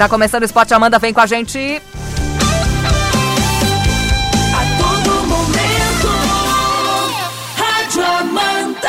tá começando o Esporte Amanda, vem com a gente. A todo momento, Rádio Amanda.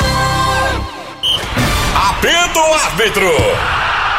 Apito o árbitro!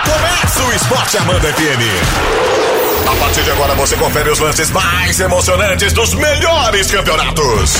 Começa o Esporte Amanda FM. A partir de agora você confere os lances mais emocionantes dos melhores campeonatos.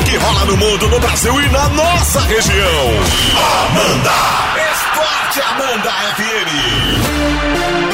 O que rola no mundo, no Brasil e na nossa região. Amanda! Esporte Amanda FM.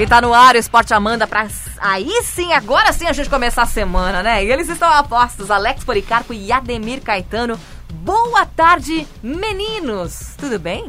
E tá no ar o Esporte Amanda pra. Aí sim, agora sim a gente começar a semana, né? E eles estão apostos, Alex Policarpo e Ademir Caetano. Boa tarde, meninos! Tudo bem?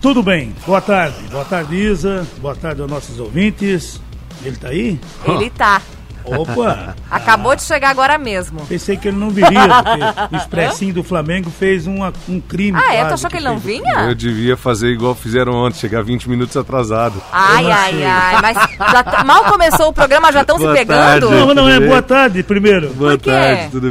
Tudo bem, boa tarde. Boa tarde, Isa. Boa tarde aos nossos ouvintes. Ele tá aí? Ele tá. Opa! Acabou de chegar agora mesmo. Pensei que ele não viria, porque o expressinho do Flamengo fez uma- um crime. Ah, é? Tu achou que ele não vinha? Eu devia fazer igual fizeram ontem, chegar 20 minutos atrasado. Ai, ai, ai. Mas já tá- mal começou o programa, já estão se pegando? tarde. Não, não, é boa tarde primeiro. Boa quê? tarde, tudo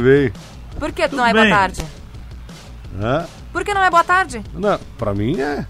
bem? Por que Tudo não é boa tarde? Hã? Por que não é boa tarde? Não, pra mim é.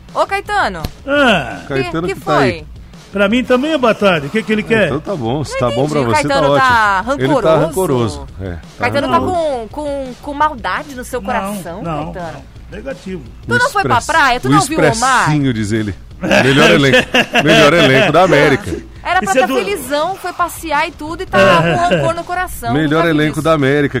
Ô, Caetano, Ah, que, Caetano que que, tá foi? aí. Pra mim também é boa tarde. O que, que ele quer? Então tá bom, se Não tá bom pra você, tá Caetano ótimo. tá Ele tá rancoroso? rancoroso. É, tá Caetano tá rancoroso. com, com, com maldade no seu coração, não, Caetano. não, negativo. Tu não foi pra praia? Tu o não viu o mar? diz ele. Melhor elenco, melhor elenco da América. Era pra Isso é estar do- felizão, foi passear e tudo e tá com rancor no coração. melhor elenco isso. da América,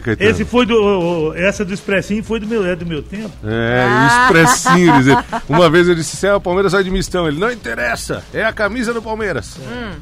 Caetano. Esse foi do. essa do expressinho foi do meu, é do meu tempo. É, Ah. o expressinho. Uma vez eu disse, é, o Palmeiras sai de mistão. Ele, não interessa, é a camisa do Palmeiras. Hum.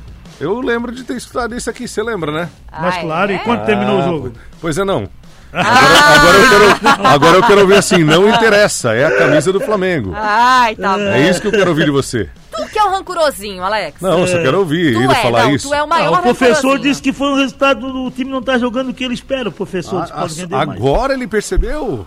Eu lembro de ter escutado isso aqui, você lembra, né? Mas Ai, claro, é? e quando terminou o jogo? Pois é, não. Agora, agora eu quero, agora eu quero ouvir assim, não interessa, é a camisa do Flamengo. Ai, tá bom. É isso que eu quero ouvir de você. Que é o rancorosinho, Alex. Não, eu só quero ouvir tu ele é, falar não, isso. tu é o Ah, maior o professor disse que foi um resultado do time não estar jogando o que ele espera. O professor Ah, mais. agora ele percebeu?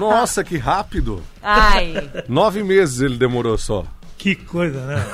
Nossa, que rápido. Ai, Nove meses ele demorou só. Que coisa, né?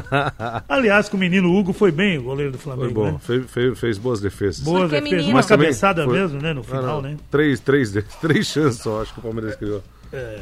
Aliás, que o menino Hugo foi bem, o goleiro do Flamengo. Foi bom, Né? fez, fez- fez boas defesas. Boa, Porque fez menino- uma cabeçada foi- mesmo, né? No final, Não, não, né? Três, três, três chances só, acho que o Palmeiras criou. É,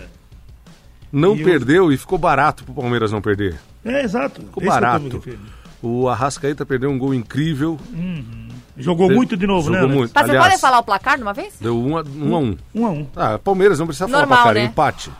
Não E o- perdeu e ficou barato pro Palmeiras não perder. é exato. Ficou Esse eu tô barato. O Arrascaeta perdeu um gol incrível. Jogou De- muito de novo, jogou né? Muito. mas você Aliás, pode falar o placar de uma vez? Deu um a um. A um. Um a um. Ah, Palmeiras não precisa falar Normal, pra cara, né? empate.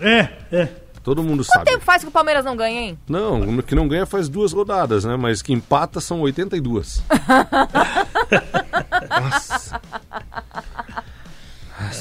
É, é. Todo mundo Quanto sabe. tempo faz que o Palmeiras não ganha, hein? Não, que não ganha faz duas rodadas, né? Mas que empata são 82. Nossa.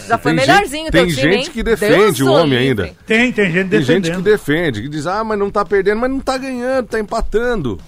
Já foi Tem melhorzinho gente- teu tem time, gente hein? que defende Deus o homem livre. ainda. Tem, tem gente Tem gente defendendo. que defende, que diz, ah, mas não tá perdendo, mas não tá ganhando, tá empatando.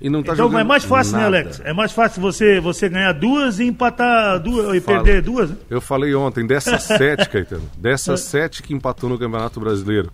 E não tá Então jogando é mais fácil, né, nada. Alex? É mais fácil você, você ganhar duas e empatar duas e Fala. perder duas, né? Eu falei ontem, dessas sete, Caetano, dessas sete que empatou no Campeonato Brasileiro,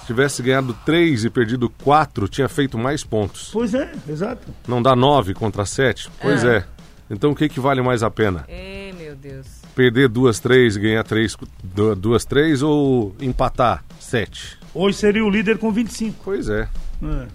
se tivesse ganhado três e perdido quatro, tinha feito mais pontos. Pois é, exato. Não dá nove contra sete? Pois é. Então o que, que vale mais a pena? Ê, meu Deus. Perder duas, três e ganhar três, du- duas, três ou empatar sete? Hoje seria o líder com 25. Pois é. É.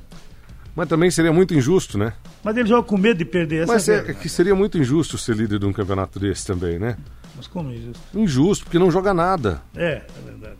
Mas também seria muito injusto, né? Mas ele joga com medo de perder essa Mas é, é, é que seria muito injusto ser líder de um campeonato desse também, né? Mas como isso? Injusto, porque não joga nada. É, é verdade.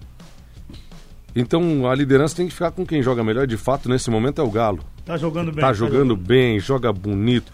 Então a liderança tem que ficar com quem joga melhor. De fato, nesse momento é o Galo. Tá jogando bem. Tá jogando bem, joga bonito.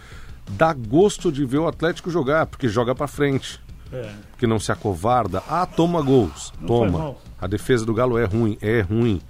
Dá gosto de ver o Atlético jogar, porque joga pra frente. É. Que não se acovarda. Ah, toma gols. Não toma. A defesa do Galo é ruim, é ruim.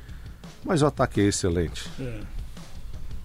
Mas o ataque é excelente.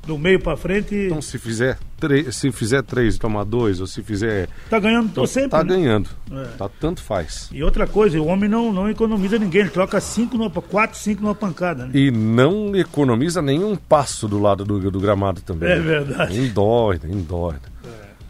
Do meio pra frente, Então se fizer, três, se fizer três e tomar dois, ou se fizer. tá ganhando tô sempre. tá né? ganhando. É. Tá, tanto faz. E outra coisa, o homem não, não economiza ninguém. Ele troca cinco numa, quatro, cinco numa pancada, né? E não economiza nenhum passo do lado do, do gramado também. É verdade. Indóida, indóida.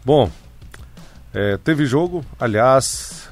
Bom, é, teve jogo, aliás,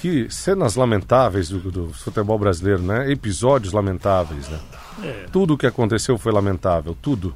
que cenas lamentáveis do, do futebol brasileiro, né? Episódios lamentáveis, né? É. Tudo o que aconteceu foi lamentável, tudo.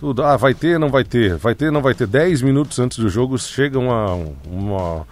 Tudo. Ah, vai ter, não vai ter. Vai ter, não vai ter. Dez minutos antes do jogo chega uma, uma,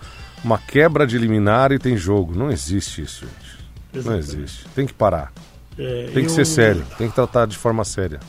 uma quebra de liminar e tem jogo. Não existe isso, gente. Não Exatamente. existe. Tem que parar. É, Tem que e ser sério. Tem que tratar de forma séria.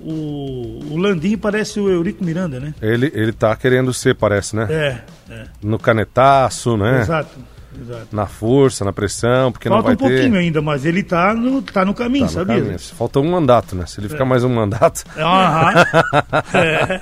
O, o Landim parece o Eurico Miranda, né? Ele, ele tá querendo ser, parece, né? É, é. No canetaço, né? Exato. Exato. na força, na pressão, porque Falta não vai um pouquinho ter. ainda, mas ele tá no, tá no caminho, Tá no sabia? caminho. Falta um mandato, né? Se ele ficar mais um mandato. Aham. É.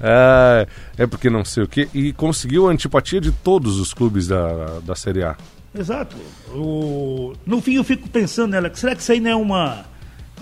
É, é porque não sei o quê. E conseguiu a antipatia de todos os clubes da, da Série A. Exato. O... No fim eu fico pensando, né, Alex, será que isso aí não é uma.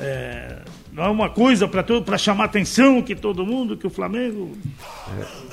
é, Não é uma coisa para chamar atenção que todo mundo, que o Flamengo.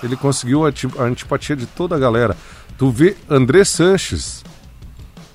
Ele conseguiu a, a antipatia de toda a galera. Tu vê André Sanches.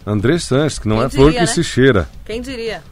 André Sanches, que não Quem é flor diria, que né? se cheira. Quem diria?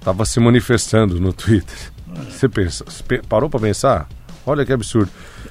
Tava se manifestando no Twitter. Você pensa, você pe- parou pra pensar? Olha que absurdo.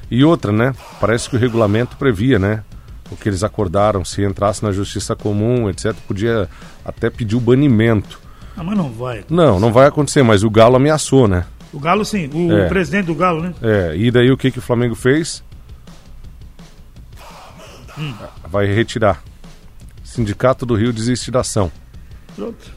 E outra, né? Parece que o regulamento previa, né? O que eles acordaram, se entrasse na justiça comum, etc., podia até pedir o banimento. Ah, mas não vai. Não, não vai acontecer, mas o Galo ameaçou, né? O Galo, sim. O É. presidente do Galo, né? É, e daí o que, que o Flamengo fez? Vai retirar. Sindicato do Rio desiste da ação. Pronto.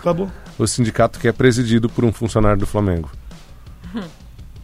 Acabou. O sindicato que é presidido por um funcionário do Flamengo.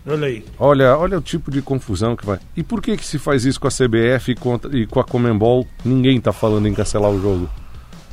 Olha aí. Olha, olha o tipo de confusão que vai. E por que que se faz isso com a CBF e, contra- e com a Comembol? Ninguém tá falando em cancelar o jogo.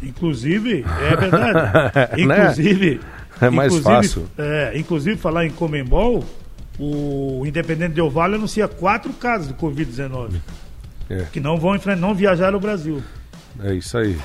Inclusive, é verdade. Né? inclusive. É mais inclusive, fácil. É, inclusive, falar em Comembol, o Independente Del Vale anuncia quatro casos de Covid-19 É. que não vão não viajar ao Brasil. É isso aí.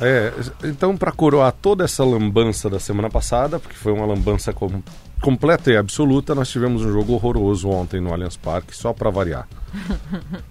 É, então, para coroar toda essa lambança da semana passada, porque foi uma lambança com- completa e absoluta, nós tivemos um jogo horroroso ontem no Allianz Parque, só para variar.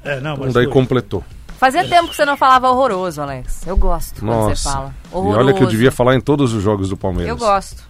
É, não, Então daí foi. completou. Fazia tempo que você não falava horroroso, Alex. Eu gosto quando você Nossa. fala. E Horroroso. olha que eu devia falar em todos os jogos do Palmeiras. Eu gosto.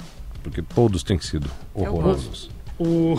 Porque todos têm sido horrorosos. O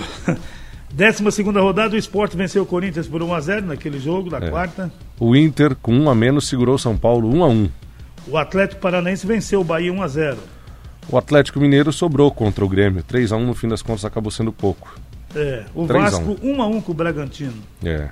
12 rodada, o Sport venceu o Corinthians por 1x0 naquele jogo da É. quarta. O Inter, com um a menos, segurou São Paulo 1 a 1 O Atlético Paranaense venceu o Bahia 1x0. O Atlético Mineiro sobrou contra o Grêmio. 3 a 1 no fim das contas acabou sendo pouco. É, o 3 a 1. Vasco 1x1 com o Bragantino. É.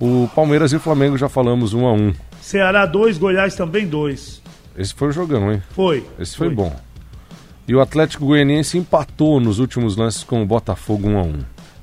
O Palmeiras e o Flamengo já falamos 1 a 1 Ceará 2, Goiás também 2. Esse foi o jogão, hein? Foi. Esse foi, bom. E o Atlético Goianiense empatou nos últimos lances com o Botafogo 1 a 1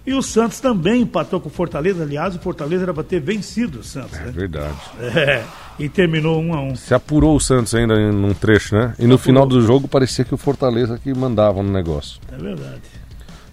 E o Santos também empatou com o Fortaleza. Aliás, o Fortaleza era para ter vencido o Santos. É né? verdade. É, e terminou 1x1. Se apurou o Santos ainda em- num trecho, né? E no final do jogo parecia que o Fortaleza que mandava no negócio. É verdade.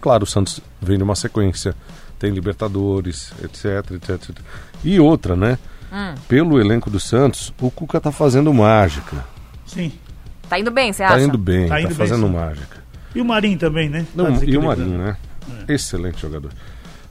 Claro, o Santos vem numa sequência. Tem Libertadores, etc, etc. etc. E outra, né? Pelo elenco do Santos, o Cuca tá fazendo mágica. Sim. Tá indo bem, você Tá acha? indo bem, Tá tá, indo bem, fazendo sim. mágica. E o Marinho também, né? Tá Não, e o. Marinho, né? Excelente jogador.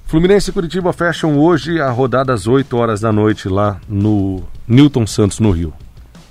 Fluminense e Curitiba fecham hoje a rodada às 8 horas da noite lá no Newton Santos, no Rio.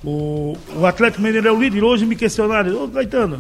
O, o Atlético Mineiro é o líder. Hoje me questionaram, ô Caetano,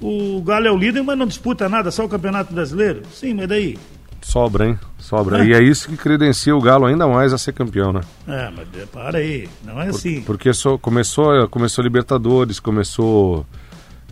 o Galo é o líder, mas não disputa nada, só o Campeonato Brasileiro. Sim, mas daí? Sobra, hein? Sobra. É. E é isso que credencia o Galo ainda mais a ser campeão, né? É, mas para aí, não é assim. Porque só começou, começou Libertadores, começou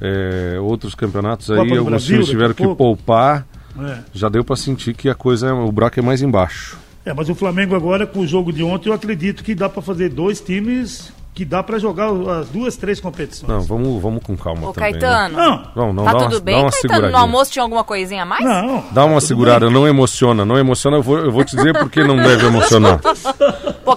é, outros campeonatos Copa aí, alguns Brasil, times tiveram que pouco. poupar. É. Já deu pra sentir que a coisa, é- o buraco é mais embaixo. É, mas o Flamengo agora, com o jogo de ontem, eu acredito que dá para fazer dois times que dá para jogar as duas, três competições. Não, vamos, vamos com calma Ô, também. né? Caetano. Não, Não, não, Tá tudo uma, bem, dá uma Caetano? No almoço tinha alguma coisinha a mais? não. Dá uma tudo segurada, bem. não emociona, não emociona, eu vou, eu vou te dizer porque não deve emocionar. Pô,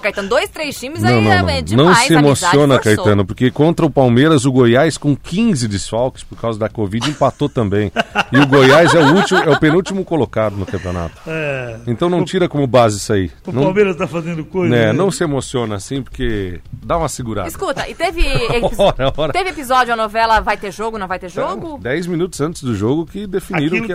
Caetano, dois, três times Não, aí não, é não. demais. Não se emociona. Caetano, porque contra o Palmeiras, o Goiás, com 15 desfalques por causa da Covid, empatou também. E o Goiás é o, último, é o penúltimo colocado no campeonato. É, Então não tira como base isso aí. o Não, Palmeiras tá fazendo coisa. né, né? não se emociona assim, porque dá uma segurada. Escuta, e teve, Ora, ora. teve episódio, a novela vai ter jogo, não vai ter jogo? Então, 10 minutos antes do jogo que definiram Aquilo que que,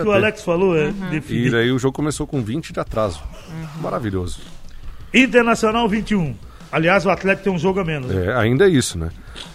o ter. Alex falou é Uhum. E daí o jogo começou com 20 de atraso. Maravilhoso. Internacional 21. Aliás, o Atlético tem um jogo a menos. né? É, ainda é isso, né?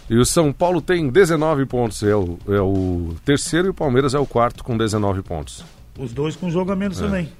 E o São Paulo tem 19 pontos, é o, é o terceiro e o Palmeiras é o quarto com 19 pontos. Os dois com jogo a menos também.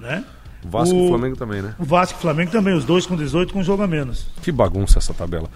Né? O Vasco e O- o Flamengo também, né? O Vasco e o Flamengo também, os dois com 18 com um jogo a menos. Que bagunça essa tabela.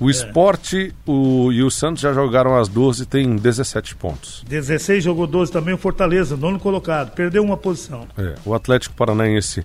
O Esporte o, e o Santos já jogaram às 12 e tem 17 pontos. 16 jogou 12 também o Fortaleza, nono colocado. Perdeu uma posição. É, o Atlético Paranaense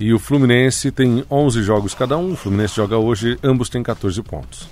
e o Fluminense tem 11 jogos cada um. O Fluminense joga hoje, ambos têm 14 pontos.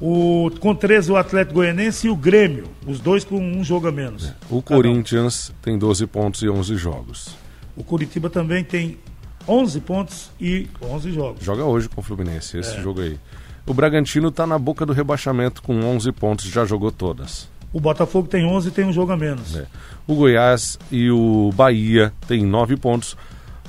O, com 13 o Atlético Goianense e o Grêmio. Os dois com um jogo a menos. O Cada um. Corinthians tem 12 pontos e 11 jogos. O Curitiba também tem 11 pontos e 11 jogos. Joga hoje com o Fluminense, esse jogo aí. O Bragantino está na boca do rebaixamento com 11 pontos, já jogou todas. O Botafogo tem 11 e tem um jogo a menos. É. O Goiás e o Bahia têm 9 pontos.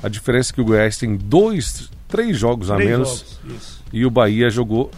A diferença é que o Goiás tem dois, três jogos a Três menos jogos, e o Bahia jogou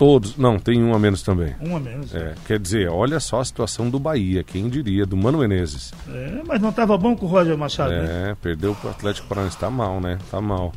todos. Não, tem um a menos também. Um a menos. É, quer dizer, olha só a situação do Bahia, quem diria, do Mano Menezes. É, mas não estava bom com o Roger Machado, né? É, perdeu pro Atlético Paranaense, tá mal, né? Tá mal.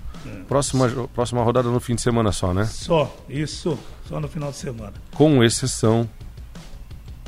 Próxima, próxima rodada no fim de semana só, né? Só, isso, só no final de semana. Com exceção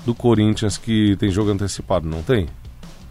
do Corinthians que tem jogo antecipado, não tem?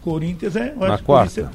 Corinthians é. eu Na quarta? Corinthians-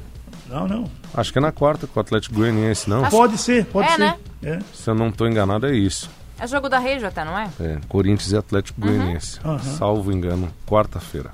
Não, não. Acho que é na quarta com o Atlético Goianiense, não? Acho- Pode ser, pode É, ser. né? É. Se eu não estou enganado, é isso. É jogo da Rejo até, não é? É, Corinthians e Atlético Goianiense. Aham. Salvo engano, quarta-feira.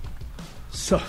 Só.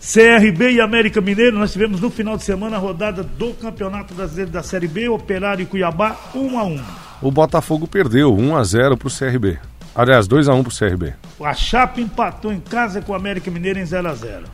CRB e América Mineiro, nós tivemos no final de semana a rodada do Campeonato Brasileiro da Série B, Operário e Cuiabá, 1 a 1 O Botafogo perdeu 1 a 0 pro CRB. Aliás, 2 a 1 pro CRB. A Chape empatou em casa com o América Mineiro em 0 a 0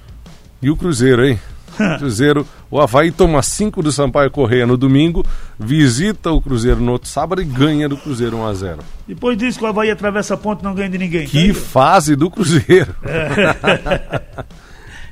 E o Cruzeiro, hein? Cruzeiro, o Havaí toma 5 do Sampaio Correia no domingo, visita o Cruzeiro no outro sábado e ganha do Cruzeiro 1 a 0 Depois disso que o Havaí atravessa a ponte e não ganha de ninguém. Que Tá? fase do Cruzeiro!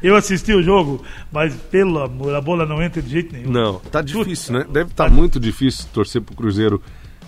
Eu assisti o jogo, mas pelo amor, a bola não entra de jeito nenhum. Não, tá difícil, né? Deve estar muito difícil torcer pro Cruzeiro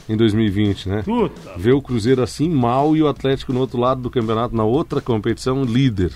em 2020, né? Puta. Ver o Cruzeiro assim mal e o Atlético no outro lado do campeonato, na outra competição, líder.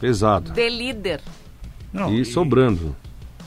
Pesado. De líder. Não, E sobrando.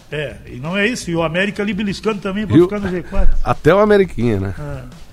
É, e não é isso. E o América ali beliscando também pra Viu? ficar no G4. Até o Ameriquinha, né?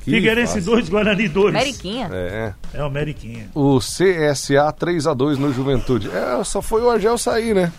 Que Figueirense fase. 2, Guarani 2. Ameriquinha. É. É o Ameriquinha. O CSA 3 a 2 no Juventude. É, só foi o Argel sair, né?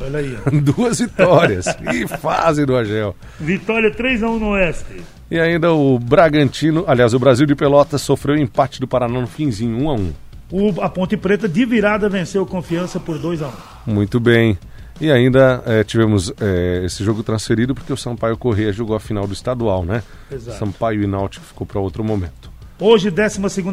Olha aí. ó. Duas vitórias. que fase do Argel. Vitória 3x1 no Oeste. E ainda o Bragantino, aliás, o Brasil de Pelotas sofreu empate do Paraná no finzinho, 1 a 1 O, a Ponte Preta de virada venceu o Confiança por 2x1. Muito bem. E ainda eh, tivemos eh, esse jogo transferido porque o Sampaio Corrêa jogou a final do estadual, né? Exato. Sampaio e Náutico ficou para outro momento. Hoje, 12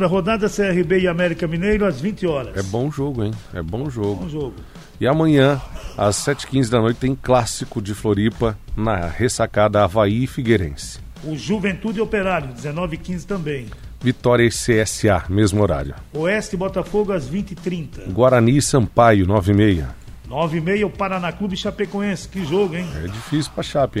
rodada, CRB e América Mineiro, às 20 horas. É bom jogo, hein? É bom jogo. Bom jogo. E amanhã, às 7h15 da noite, tem clássico de Floripa na ressacada Havaí e Figueirense. O Juventude Operário, 19 h 15 também. Vitória e CSA, mesmo horário. Oeste e Botafogo, às 20h30. Guarani e Sampaio, 9h30. 9h30, o Paraná Clube Chapecoense. Que jogo, hein? É difícil pra Chape,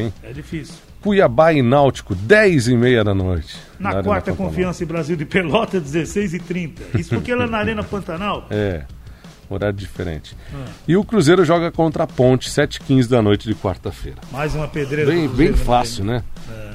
hein? É difícil. Cuiabá e Náutico, 10h30 da noite. Na, Arena quarta. Confiança e Brasil de Pelota, 16h30. Isso porque ela é na Arena Pantanal. É, horário diferente. E o Cruzeiro joga contra a Ponte, 7h15 da noite de quarta-feira. Mais uma pedreira. Bem, bem né? fácil, né?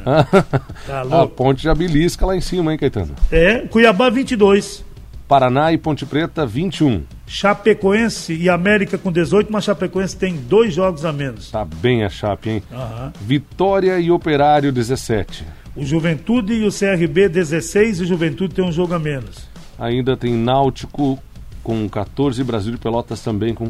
Tá a. Ponte já belisca lá em cima, hein, Caetano? É, Cuiabá 22. Paraná e Ponte Preta, 21. Chapecoense e América com 18, mas Chapecoense tem dois jogos a menos. Tá bem a Chape, hein? Aham. Vitória e Operário, 17. O Juventude e o CRB 16 e o Juventude tem um jogo a menos. Ainda tem Náutico com 14 e Brasil de Pelotas também com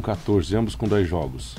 14, ambos com dois jogos.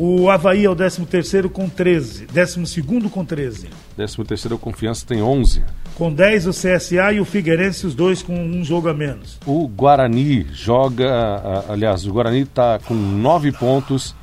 O Havaí é o 13º com 13. 12º com 13. 13 terceiro Confiança tem 11. Com 10 o CSA e o Figueirense, os dois com um jogo a menos. O Guarani joga, aliás, o Guarani está com 9 pontos.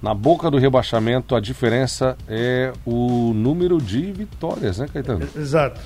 Na boca do rebaixamento, a diferença é o número de vitórias, né, Caetano? Exato.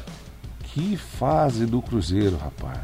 Que fase do Cruzeiro, rapaz.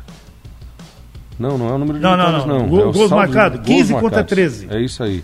Não, não é o número de Não, não, vitórias, não. não. Gol- é o gols marcados, 15 contra marcados. 13. É isso aí.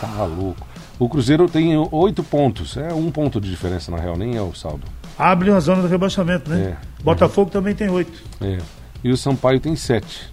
Tá louco. O Cruzeiro tem 8 pontos. É um ponto de diferença, na real, nem é o saldo. Abre uma zona do rebaixamento, né? É. Botafogo também tem 8. É. E o Sampaio tem 7.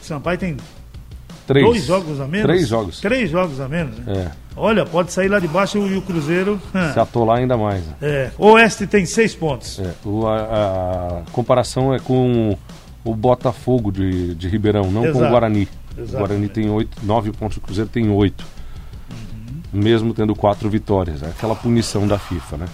Sampaio tem Três. dois jogos a menos. Três jogos. Três jogos a menos. né? É. Olha, pode sair lá de baixo e o Cruzeiro. Se atolar ainda mais. né? É. Oeste tem seis pontos. É, o- a, a comparação é com o Botafogo de, de Ribeirão, não com o Exato. Guarani. O Exatamente. Guarani tem oito, nove pontos, o Cruzeiro tem oito. Mesmo tendo quatro vitórias. É aquela punição da FIFA, né?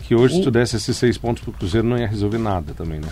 Que hoje, se O- tu desse esses seis pontos pro Cruzeiro, não ia resolver nada também, né?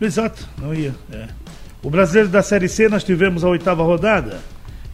Exato, não ia. é. O brasileiro da Série C, nós tivemos a oitava rodada.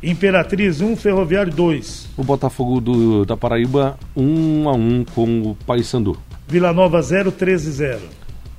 Imperatriz 1, Ferroviário 2. O Botafogo do, da Paraíba, um a um com o Paysandu. Vila Nova 0, 13 0.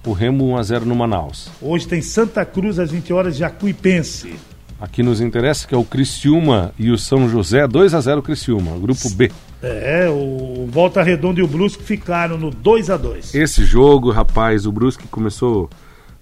O Remo 1 a 0 no Manaus. Hoje tem Santa Cruz às 20 horas, Jacuipense. Aqui nos interessa que é o Criciúma e o São José, 2 a 0 Criciúma, grupo B. É, o Volta Redonda e o Brusque ficaram no 2 a 2 Esse jogo, rapaz, o Brusque começou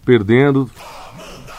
perdendo.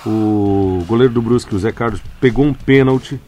O goleiro do Brusque, o Zé Carlos, pegou um pênalti.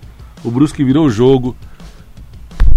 O Brusque virou o jogo.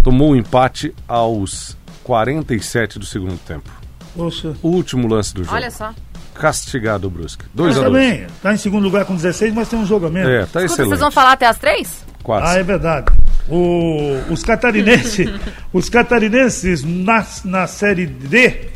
Tomou o empate aos 47 do segundo tempo. Poxa. O último lance do jogo. Olha só. Castigado o Brusque. Mas 2 a 2 também, tá em segundo lugar com 16, mas tem um jogo a menos. É, tá Escuta, excelente. vocês vão falar até as três? Quase. Ah, é verdade. O- os catarinenses, os catarinenses na, na série D,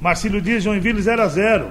Marcílio Dias, Joinville 0 a 0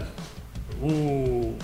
O,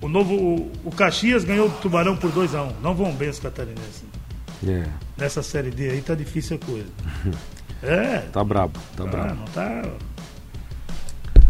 o novo, o, o Caxias ganhou do Tubarão por 2 a 1 Não vão bem os catarinenses. É, Nessa série D aí tá difícil a coisa. É, tá brabo, tá ah, brabo. não tá.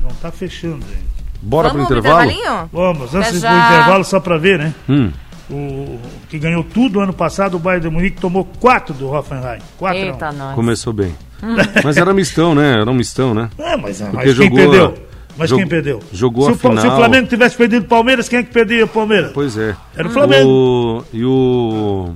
Não tá fechando, gente. Bora Vamos pro intervalo? intervalinho? Vamos, antes do intervalo, só pra ver, né? Hum, O que ganhou tudo ano passado, o Bayern de Munique tomou 4 do Hoffenheim. 4 Eita, nós. começou bem. Mas era mistão, né? Era um mistão, né? É, mas, mas Porque quem jogou- perdeu? Mas jogou- quem perdeu? jogou se a o, Pa- Se final. o Flamengo tivesse perdido o Palmeiras, quem é que perdia o Palmeiras? Pois é. Era o Flamengo. O- e o.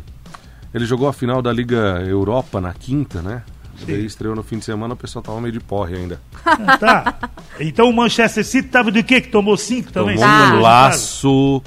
Ele jogou a final da Liga Europa na quinta, né? Daí estreou no fim de semana, o pessoal tava meio de porre ainda. Ah, tá. Então o Manchester City tava de quê? Que tomou 5 também? Tomou Cinco um laço.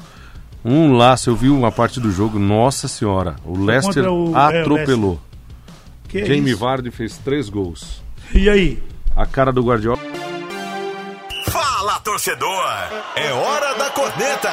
Um laço, eu vi uma parte do jogo, nossa senhora. O Leicester o- é, o atropelou. é Jamie isso? Vardy fez três gols. E aí? A cara do Guardiola. Fala, torcedor! É hora da corneta!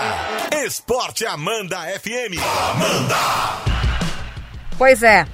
Esporte Amanda FM. Pois é.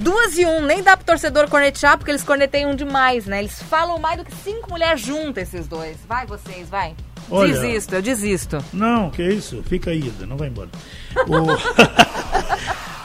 Duas e um, nem dá pro torcedor cornetear, porque eles corneteiam demais, né? Eles falam mais do que cinco mulheres juntas, esses dois. Vai vocês, vai. Olha. Desisto, eu desisto. Não, que isso? Fica aí, não vai embora.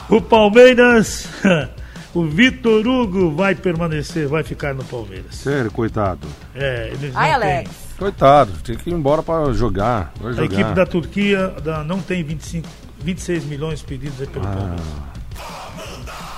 O, o Palmeiras, o Vitor Hugo vai permanecer, vai ficar no Palmeiras. Sério, coitado. É, eles Ai, não têm- Alex. Coitado, tem que ir embora pra jogar. Vai A jogar. equipe da Turquia da- não tem 25, 26 milhões pedidos aí Ah. pelo Palmeiras.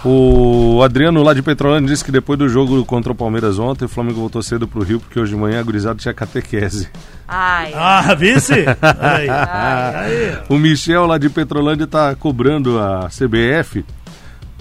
O Adriano lá de Petrolândia disse que depois do jogo contra o Palmeiras ontem, o Flamengo voltou cedo pro Rio, porque hoje de manhã a gurizada tinha catequese. Ai. Ah, vice? Aí. aí. O Michel lá de Petrolândia tá cobrando a CBF,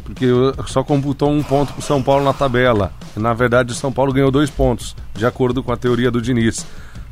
porque só computou um ponto pro São Paulo na tabela. Na verdade, o São Paulo ganhou dois pontos, de acordo com a teoria do Diniz.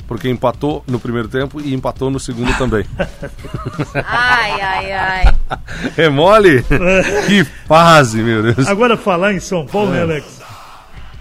Porque empatou no primeiro tempo e empatou no segundo também. Ai, ai, ai. É mole? que fase, meu Deus. Agora falar em São Paulo, É. né, Alex?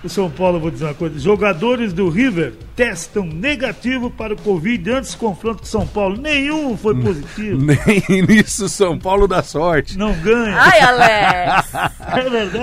O São Paulo, vou dizer uma coisa. Jogadores do River testam negativo para o Covid antes do confronto com São Paulo. Nenhum foi positivo. Nem nisso São Paulo dá sorte. Não ganha. Ai, Alex. É verdade.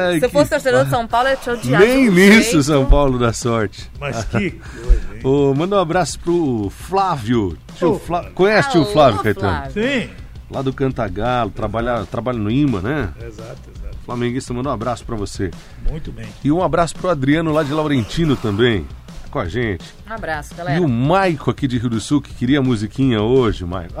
Ai, Se eu fosse torcedor de São Paulo, eu ia te odiar. Nem nisso jeito. São Paulo dá sorte. Mas que coisa, hein? Ô, manda um abraço pro Flávio. Tio Ô, Flá- Conhece Alô, Flávio, Caetano? Flávio. Sim. Lá do Cantagalo, trabalha, trabalha no IMA, né? Exato, exato. Flamenguista, manda um abraço pra você. Muito bem. E um abraço pro Adriano lá de Laurentino também, com a gente. Um abraço, E galera. o Maico aqui de Rio do Sul, que queria musiquinha hoje, Maico.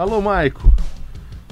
Alô, Maico.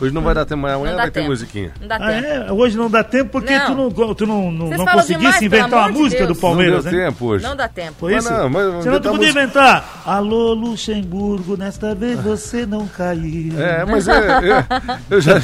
Hoje não vai dar tempo, mas amanhã vai ter tempo. musiquinha. Não dá Ah, tempo. é? Hoje não dá tempo porque Não. tu não, tu não, não, Vocês não falam conseguisse demais, pelo inventar uma amor de música Deus. do Palmeiras, não deu né? tempo hoje. Não dá tempo. Foi Mas isso? não, mas Senão tu podia inventar. Alô, Luxemburgo, nesta vez você não caiu. É, mas é, é, eu já,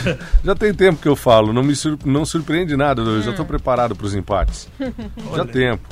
já tem tempo que eu falo, não me sur- não surpreende nada, eu já estou preparado para os empates. Já tempo.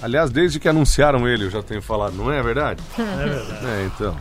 Aliás, desde que anunciaram ele, eu já tenho falado, não é verdade? É verdade. É, então.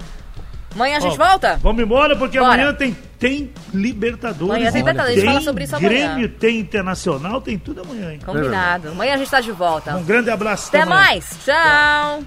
Amanhã a gente Ó, volta? Vamos embora porque Bora. amanhã tem, tem Libertadores. Amanhã tem Libertadores, a gente fala sobre isso amanhã. Grêmio, tem Internacional, tem tudo amanhã. Hein? Combinado. Amanhã a gente tá de volta. Um grande abraço. Até amanhã. mais. Tchau.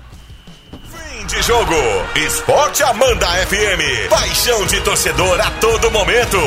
Fim de jogo. Esporte Amanda FM. Paixão de torcedor a todo momento.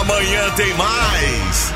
Amanhã tem mais.